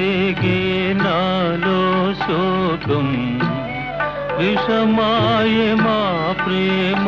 చెలరేగే నాలో శోకం. విషమాయ మా ప్రేమ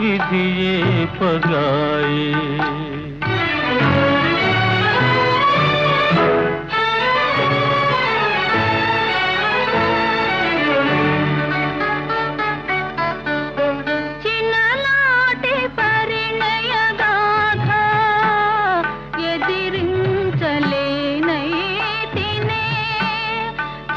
విధియే పగాయే.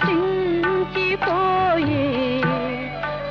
కృషించిపోయే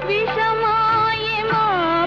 విషమాయే మా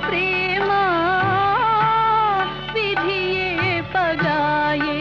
ప్రేమ విధియే పగాయే.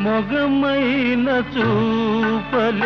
మొగమైన చూపలేదే.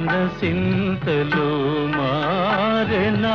మనసింతలో మారెనా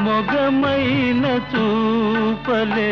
మొగమైన చూపలేదే.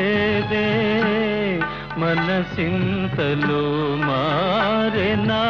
మనసింతలో మారెనా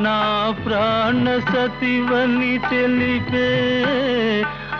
నా ప్రాణ సతివని తెలిపే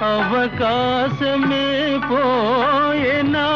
అవకాశమే పోయేనా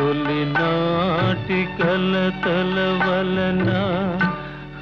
తొలినాటి కలతల వలన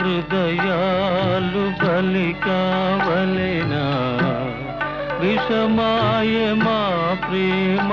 హృదయాలు బలి కావలెనా? విషమాయ మా ప్రేమ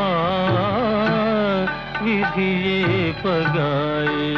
విధియే పగాయే.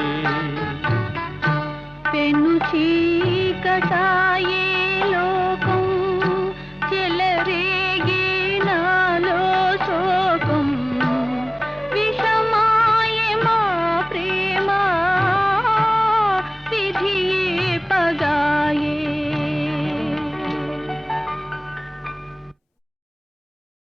పెను చీకటాయే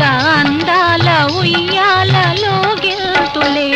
ఇక అందాల ఉయ్యాలలో గింతులే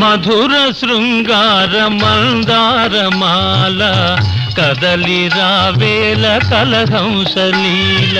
మధుర శృంగార మందారమాల కదలి రావేల కలహంసలీల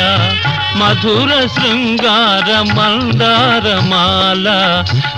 మధుర శృంగార మందారమాల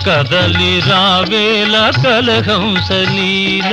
కదలి రావేల కలహంసలీల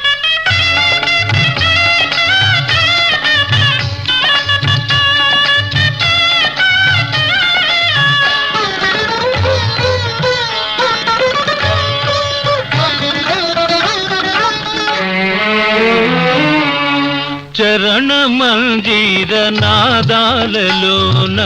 చరణ మంజీర నాదాలలోన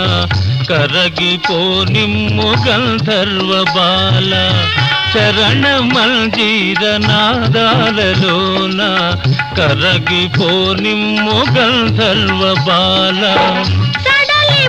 కరగిపో గంధర్వ బాల చరణ మంజీర నాదాలలోన కరగిపో గంధర్వ బాల సడలి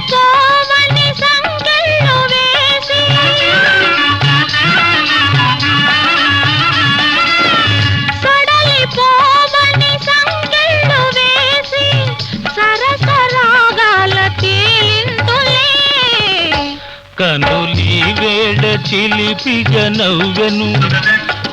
చిలిపిగా నవ్వెను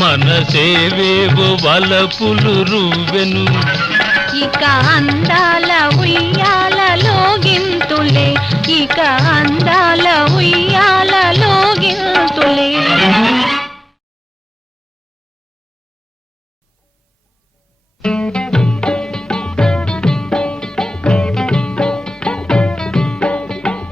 మనసేవేవో వలపులు రువ్వెను. ఇక అందాల ఉయ్యాలలో గింతులే ఇక అందాల ఉయ్యాలలో గింతులే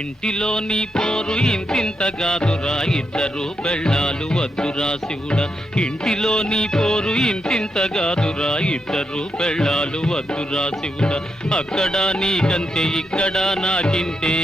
ఇంటిలో నీ పోరు ఇంతింతగాదురా ఇద్దరు పెళ్ళాలు వద్దురా శివుడా. ఇంటిలో నీ పోరు ఇంతింతగాదురా ఇద్దరు పెళ్ళాలు వద్దురా శివుడా. అక్కడ నీకంతే ఇక్కడ నాకింతే.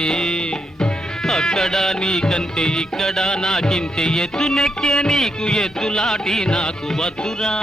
అక్కడ నీకంతే ఇక్కడ నాకింతే. ఎద్దు నెక్కే నీకు ఎద్దులాటి నాకు వద్దురా.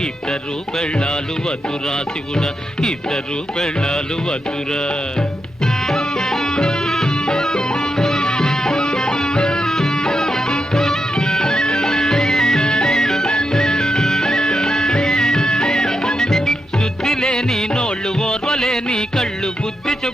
ఇద్దరు పెళ్ళాలు వద్దురా శివుడా. ఇద్దరు పెళ్ళాలు వద్దురా.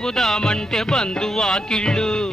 చెబుదామంటే బంధువాకిళ్ళు.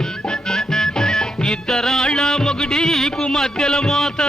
ఇద్దరాళ్ళ మొగుడి మధ్యల మోత.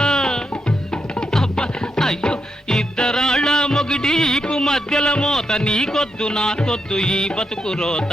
అబ్బా అయ్యో ఇద్దరాళ్ళ మొగుడి మధ్యల మోత. నీకొద్దు నాకొద్దు ఈ బతుకు రోత.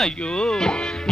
అయ్యో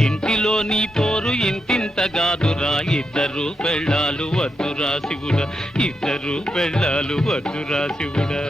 ఇంటిలో నీ పోరు ఇంతింతగాదురా ఇద్దరు పెళ్ళాలు వద్దురా శివుడా. ఇద్దరు పెళ్ళాలు వద్దురా శివుడా.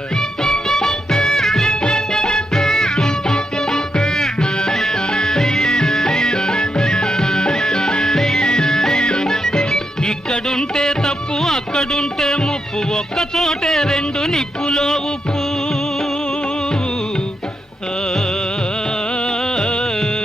అక్కడుంటే ముప్పు ఒక్క చోటే రెండు నిప్పులో ఉప్పు.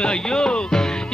అయ్యో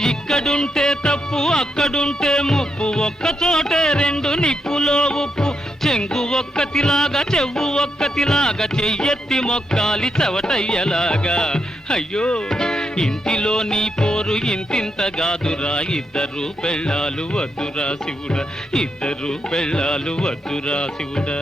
ఇక్కడుంటే తప్పు అక్కడుంటే ముప్పు ఒక్క చోటే రెండు నిప్పులో ఉప్పు. చెంగు ఒక్కతిలాగా చెవు ఒక్కతిలాగా చెయ్యెత్తి మొక్కాలి చవటయ్యలాగా. అయ్యో ఇంటిలో నీ పోరు ఇంతింతగాదురా ఇద్దరు పెళ్ళాలు వద్దురా శివుడా. ఇద్దరు పెళ్ళాలు వద్దురా శివుడా.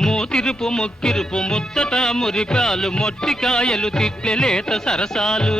మూతిరుపు ముక్కిరుపు ముత్తట మురిపాలు మొట్టికాయలు తిట్లెలేత సరసాలు.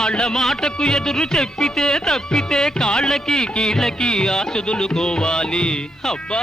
వాళ్ళ మాటకు ఎదురు చెప్పితే తప్పితే కాళ్ళకి కీళ్ళకి ఆసుదులుకోవాలి అబ్బా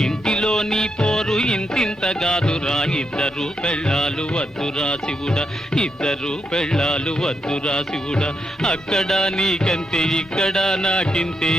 ఇంటిలో నీ పోరు ఇంతింతగాదురా ఇద్దరు పెళ్ళాలు వద్దురా శివుడా ఇద్దరు పెళ్ళాలు వద్దురా శివుడా. అక్కడ నీకంతే ఇక్కడ నాకింతే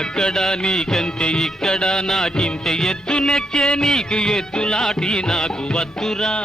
అక్కడ నీకంటే ఇక్కడ నాకింతే ఎత్తు నెక్కే నీకు ఎత్తులాటి నాకు వద్దురా.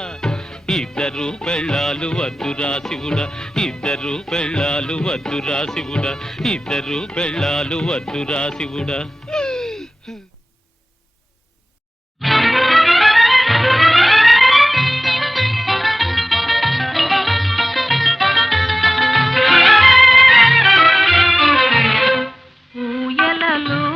ఇద్దరు పెళ్ళాలు వద్దురా శివుడా. ఇద్దరు పెళ్ళాలు వద్దురా శివుడా. ఇద్దరు పెళ్ళాలు వద్దురా శివుడా.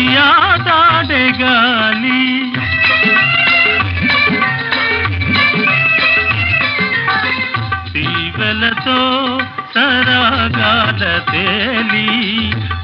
సయ్యాదాడే గాలి. తీవలతో సరాగాల తేలి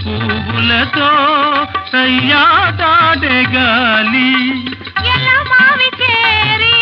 పువ్వులతో సయ్యాదాడే గాలి. ఎలమావి చేరి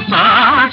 తీయని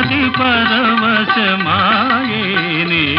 నామది పరవశమాయేనే.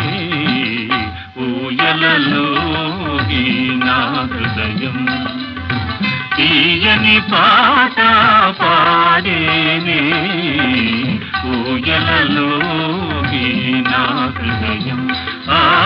ఊయలలోగి నా హృదయం. తీయని పాట పాడేని. ఊయలలోగి నా హృదయం. ఆ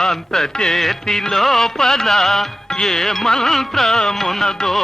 కాంత చేతి లోపల ఏ మంత్రమునదో?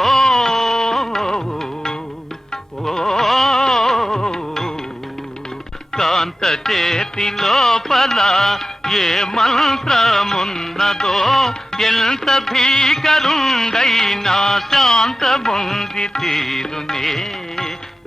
కాంత చేతి లోపల ఏ మంత్రమున్నదో? ఎంత భీకరుండైనా శాంతముంది తీరునే.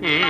ఏ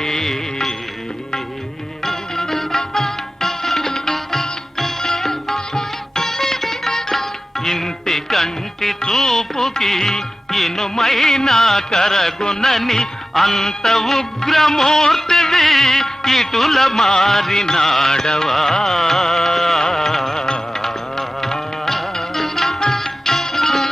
ఇంటి కంటి చూపుకి ఇనుమైన కరగునని అంత ఉగ్రమూర్తివి ఇటుల మారినాడవా?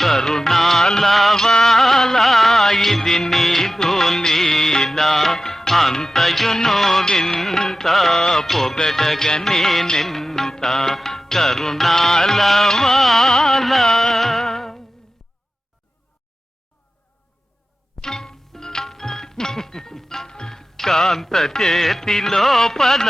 కరుణాలవాలా ఇది నీదు లీలా అంతయును వింత పొగడగనే నింత. కరుణాలవాలా. కాంత చేతి లోపల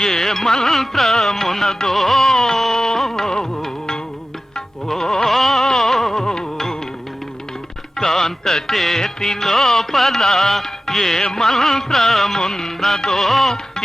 ఏ మంత్రమునదో. కాంత చేతి లోపల ఏ మంత్రమున్నదో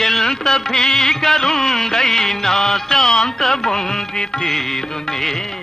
ఎంత భీకరుండైనా శాంత బొంది తీరునే.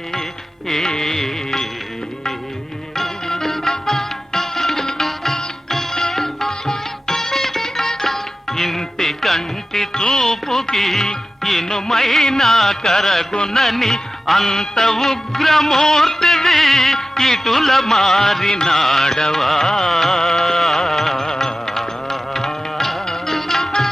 ఏ. ఇంటి కంటి చూపుకి ఇనుమైన కరగునని అంత ఉగ్రమూర్తి ఇటుల మారినాడవా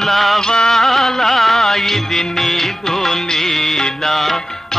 కరుణాలవాలా ఇది నీకు లీలా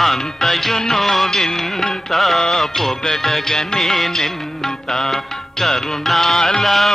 అంతయును వింత పొగడగనే నింత కరుణాలవాలా